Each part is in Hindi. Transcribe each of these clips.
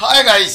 Hi guys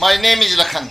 my name is Lakhan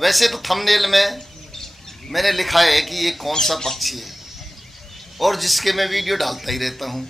वैसे तो थंबनेल में मैंने लिखा है कि ये कौन सा पक्षी है और जिसके मैं वीडियो डालता ही रहता हूँ।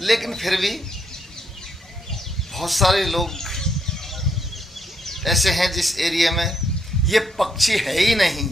लेकिन फिर भी बहुत सारे लोग ऐसे हैं जिस एरिया में ये पक्षी है ही नहीं,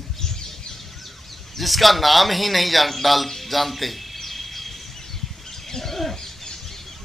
जिसका नाम ही नहीं जान, डाल, जानते।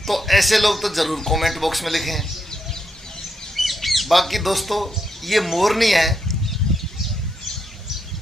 तो ऐसे लोग तो ज़रूर कमेंट बॉक्स में लिखें। बाकी दोस्तों, ये मोरनी है।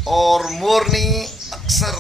और मोरनी अक्सर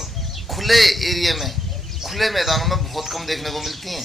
खुले एरिया में, खुले मैदानों में बहुत कम देखने को मिलती हैं।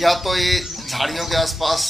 या तो ये झाड़ियों के आसपास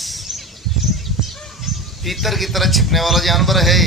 तीतर की तरह छिपने वाला जानवर है,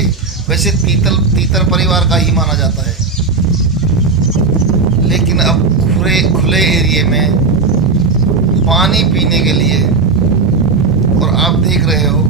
वैसे तीतल तीतर परिवार का ही माना जाता है। लेकिन अब खुले खुले एरिए में पानी पीने के लिए, और आप देख रहे हो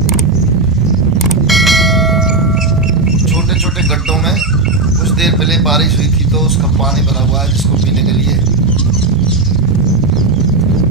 बारिश हुई थी तो उसका पानी भरा हुआ है जिसको पीने के लिए।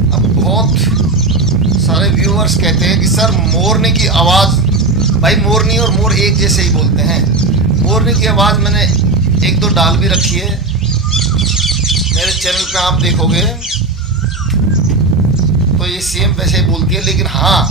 अब बहुत सारे व्यूअर्स कहते हैं कि, सर, मोरनी की आवाज़ भाई, मोरनी और मोर एक जैसे ही बोलते हैं। मोरनी की आवाज़ मैंने एक दो डाल भी रखी है। मेरे चैनल पे आप देखोगे तो ये सेम वैसे ही बोलती है, लेकिन हाँ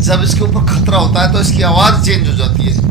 जब इसके ऊपर खतरा होता है तो इसकी आवाज़ चेंज हो जाती है।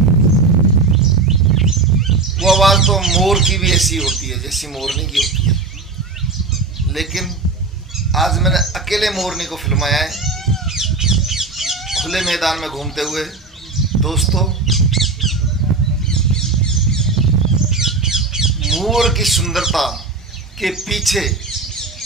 वो आवाज़ तो मोर की भी ऐसी होती है, जैसी मोरनी की होती है। लेकिन आज मैंने अकेले मोरनी को फिल्माया है। खुले मैदान में घूमते हुए, दोस्तों, मोर की सुंदरता के पीछे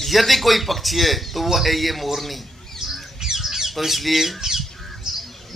यदि कोई पक्षी है तो वो है ये मोरनी। तो इसलिए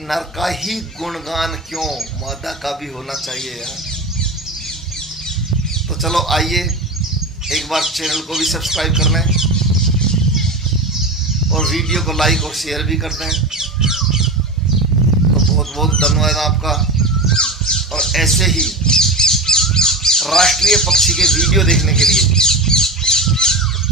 नर का ही गुणगान क्यों, मादा का भी होना चाहिए यार। तो चलो, आइए। एक बार चैनल को भी सब्सक्राइब कर लें और वीडियो को लाइक और शेयर भी कर दें। तो बहुत बहुत धन्यवाद आपका। और ऐसे ही राष्ट्रीय पक्षी के वीडियो देखने के लिए।